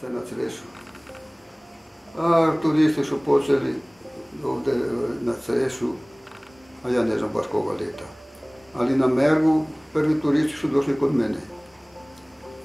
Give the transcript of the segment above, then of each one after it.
te na Crešu. A turisti su počeli ovdje na Crešu, a ja ne znam baš koga leta. Ali na Mergu prvi turisti su došli kod mene.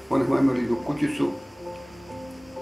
Oni smo imali jednu kućicu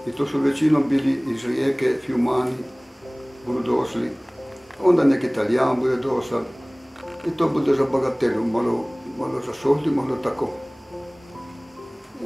i to su većinom bili iz Rijeke, Fjumani, budu došli. Onda neki Italijan bude došao. I to bude za bagatelju, malo, malo za šolti, malo tako.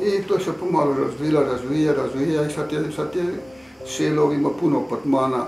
I to se pomalo razvila, razvija, razvija i sad je, sad je selo ima puno apartmana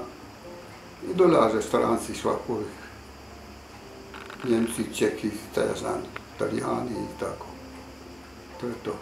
i dolaze stranci svakovih. Njemci, Čeki, šta ja znam, Italijani i tako. To je to.